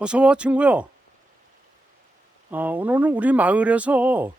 어서 와 친구야. 아, 오늘은 우리 마을에서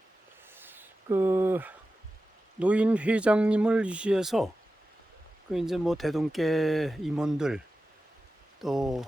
그 노인 회장님을 위시해서 그 이제 뭐 대동계 임원들 또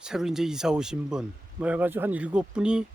새로 이제 이사 오신 분 뭐 해가지고 한 일곱 분이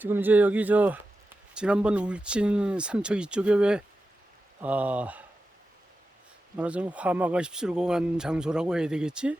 지금 이제 여기 저 지난번 울진 삼척 이쪽에 왜 아, 말하자면 화마가 휩쓸고 간 장소라고 해야 되겠지?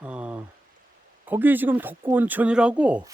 아, 거기 지금 덕구온천이라고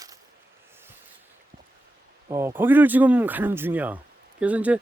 어, 거기를 지금 가는 중이야. 그래서 이제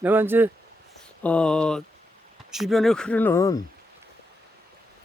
내가 이제 어, 주변에 흐르는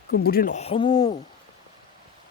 그 물이 너무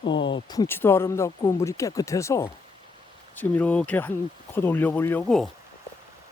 어, 풍치도 아름답고 물이 깨끗해서 지금 이렇게 한 컷 올려보려고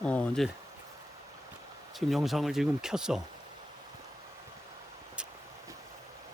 어, 이제 지금 영상을 지금 켰어.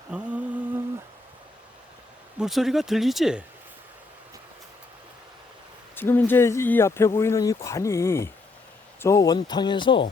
아, 물소리가 들리지? 지금 이제 이 앞에 보이는 이 관이 저 원탕에서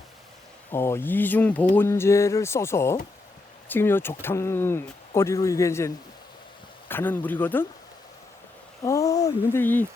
어, 이중 보온제를 써서 지금 이 족탕거리로 이게 이제 가는 물이거든? 아, 근데 이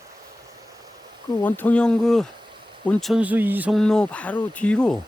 그 원통형 그 온천수 이송로 바로 뒤로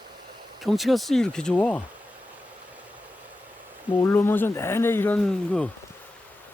경치가 쓰 이렇게 좋아. 뭐 올라오면서 내내 이런 그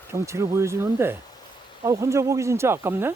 경치를 보여주는데 아 혼자 보기 진짜 아깝네.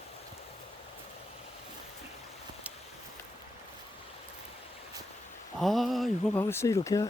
아 이거 봐 글쎄 이렇게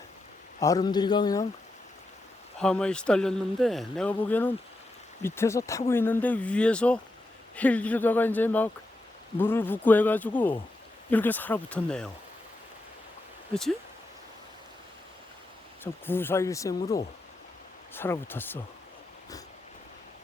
아름드리가 그냥 화마에 시달렸는데 내가 보기에는 밑에서 타고 있는데 위에서 헬기로다가 이제 막 물을 붓고 해가지고 이렇게 살아붙었네요. 그렇지? 참 구사일생으로 살아붙었어.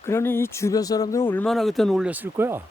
그러니 이 주변 사람들은 얼마나 그때 놀랬을 거야.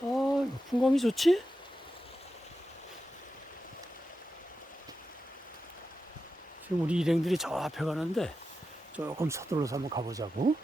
아, 풍광이 좋지? 지금 우리 일행들이 저 앞에 가는데 조금 서둘러서 한번 가보자고.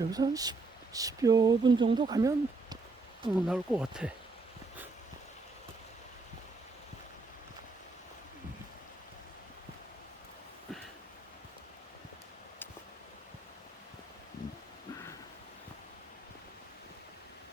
여기서 한 10, 10여 분 정도 가면 어, 나올 것 같아.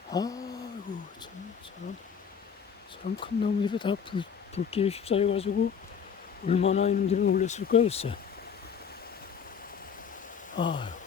아이고, 참, 참, 참 큰 나무들이 다 불, 불길에 휩싸여가지고 얼마나 이놈들이 놀랬을 거야, 글쎄. 아유.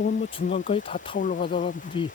저건 뭐 중간까지 다 타 올라가다가 물이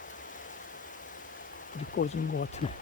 물이 꺼지는 것 같으네.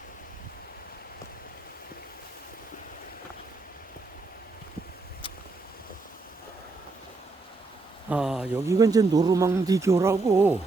아 여기가 이제 노르망디교라고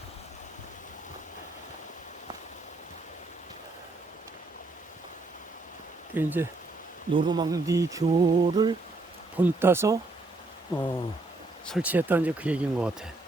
이제 노르망디교를 본따서 어, 설치했다는 그 얘기인 것 같아.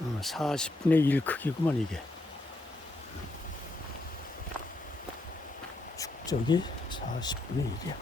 어, 40분의 1 크기구만 이게. 축적이 40분의 1이야.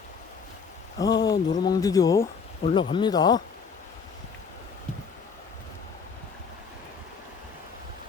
아 노르망디교 올라갑니다.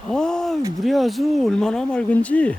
아 물이 아주 얼마나 맑은지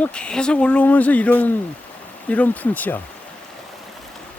이거 계속 올라오면서 이런 이런 풍치야.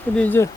근데 이제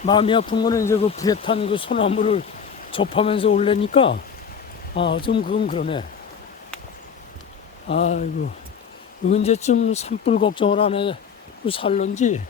마음이 아픈 거는 이제 그 불에 탄 그 소나무를 접하면서 올래니까 아 좀 그건 그러네. 아이고 언제쯤 산불 걱정을 안해 살런지.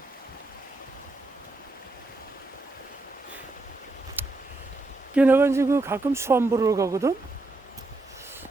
걔 내가 이제 그 가끔 수안보를 가거든.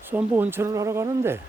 수안보 온천을 하러 가는데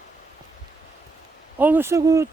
아, 글쎄, 그,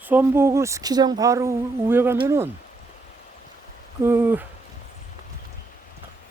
수안보 그 스키장 바로 위에 가면은, 그,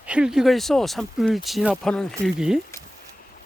헬기가 있어. 산불 진압하는 헬기.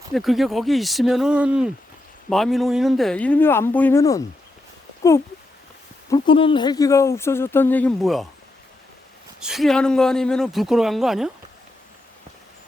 근데 그게 거기 있으면은 마음이 놓이는데, 이름이 안 보이면은, 그, 불 끄는 헬기가 없어졌다는 얘기는 뭐야? 수리하는 거 아니면은 불 끄러 간 거 아니야?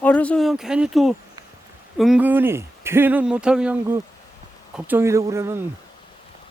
아, 그래서 그냥 괜히 또 은근히 표현은 못하고 그냥 그 걱정이 되고 그러는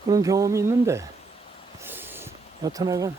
그런 경험이 있는데 여튼하간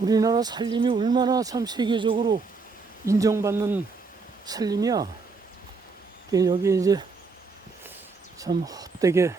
우리나라 살림이 얼마나 참 세계적으로 인정받는 살림이야. 그 여기 이제 참 헛되게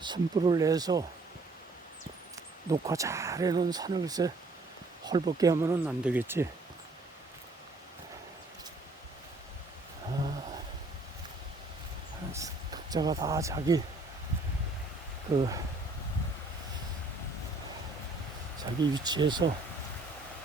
산불을 내서 녹화 잘 해놓은 산을 글쎄 헐벗게 하면은 안 되겠지. 각자가 다 자기 그 자기 위치에서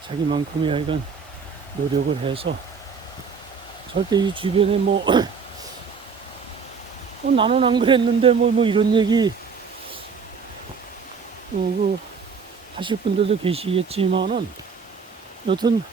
자기만큼의 하여간 노력을 해서 절대 이 주변에 뭐, 어, 나는 안 그랬는데 뭐, 뭐 이런 얘기 어, 그 하실 분들도 계시겠지만은 여튼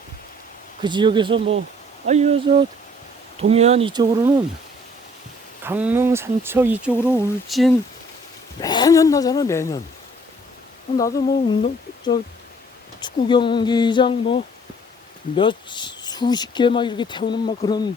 그 지역에서 뭐 아유 저 동해안 이쪽으로는 강릉 산척 이쪽으로 울진 매년 나잖아 매년 나도 뭐 운동 저 축구 경기장 뭐 몇 수십 개 막 이렇게 태우는 막 그런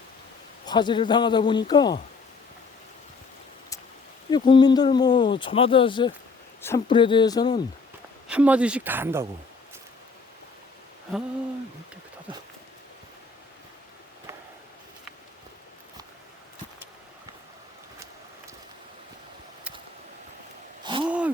화제를 당하다 보니까 이 국민들 뭐 저마다 저 산불에 대해서는 한마디씩 다 한다고. 아, 물 깨끗하다.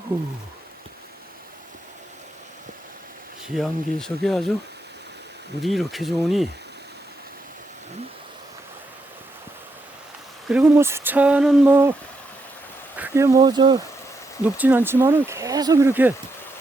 아이고. 기양기석이 아주 물이 이렇게 좋으니. 그리고 뭐 수차는 뭐 크게 뭐 저 높진 않지만은 계속 이렇게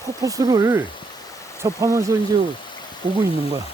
폭포수를 접하면서 이제 오고 있는 거야.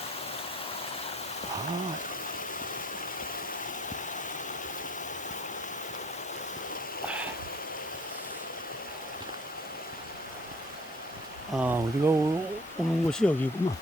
우리가 오, 오는 곳이 여기구만.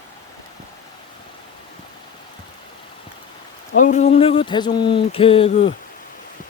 아, 우리 동네 그 대종계 그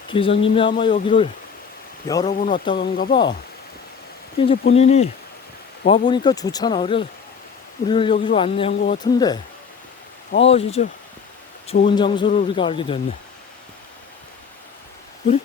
계장님이 아마 여기를 여러 번 왔다 간가 봐. 이제 본인이 와 보니까 좋잖아. 그래서 우리를 여기로 안내한 것 같은데, 아, 진짜 좋은 장소를 우리가 알게 됐네. 우리?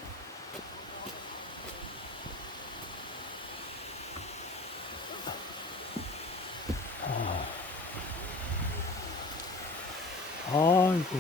아, 아이고.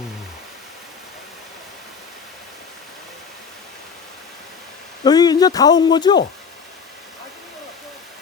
여기 이제 다 온 거죠?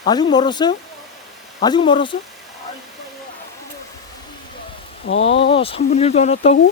아직 멀었어요? 아직 멀었어? 아, 3분의 1도 안 왔다고?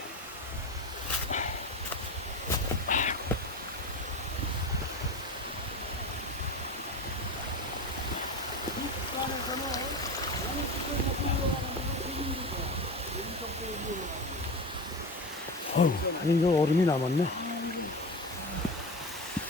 아니, 저 얼음이 남았네.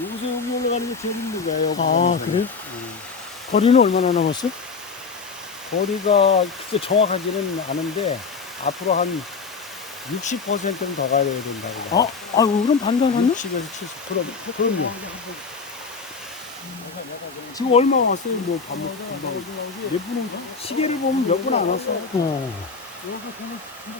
여기서 여기 올라가는 게 제일 힘든 거야. 여기 아, 가면서. 그래? 거리는 얼마나 남았어? 거리가 글쎄 정확하지는 않은데 앞으로 한 60%는 더 가야 된다고. 아, 아이고, 그럼 반도 안 왔네? 60에서 70. 그럼, 그럼요. 지금 얼마 왔어요? 뭐, 밥 먹고. 몇 분은, 시계를 보면 몇 분 안 왔어요. 어.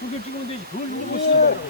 그게 지금 근데 그걸 누르고 있어요.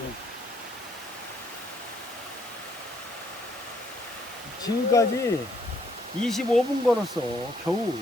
지금까지 25분 걸었어, 겨우.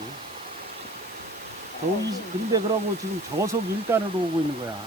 겨우 20, 근데 그러고 지금 저속 1단으로 오고 있는 거야.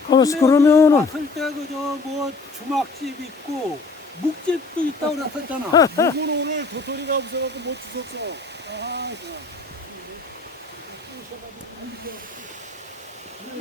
가만있어, 그러면은, 왔을 때 그저 뭐 주막집 있고 묵집도 있다고 그랬었잖아. 이건 오늘 도토리가 없어갖고 못 주셨어.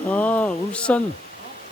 아, 울산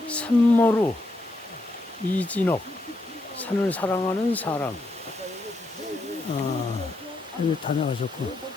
산머루 이진옥 산을 사랑하는 사람. 아, 여기 다녀가셨고.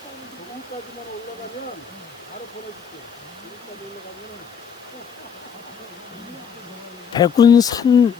백운산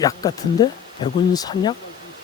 약 같은데? 백운 산약?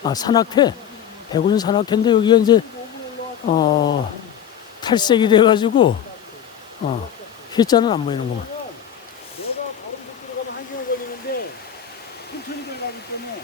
아, 산악회. 백운 산악회인데 여기가 이제, 어, 탈색이 돼가지고, 어, 회자는 안 보이는구만. 내가 바로 못 들어가면 한 시간 걸리는데 천천히 들어가기 때문에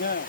네.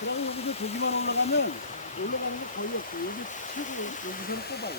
그러고 여기서 저기만 올라가면 올라가는 게 거의 없어. 여기 최고 여기서는 뽑아요.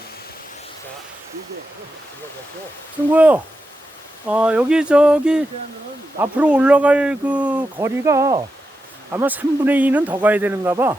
친구야, 아, 여기 저기 앞으로 올라갈 그 거리가 아마 3분의 2는 더 가야 되는가 봐.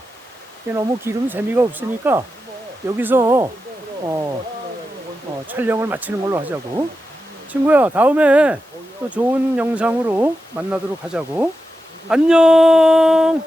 이게 너무 기름 재미가 없으니까 여기서 어, 어, 촬영을 마치는 걸로 하자고. 친구야, 다음에 또 좋은 영상으로 만나도록 하자고. 안녕!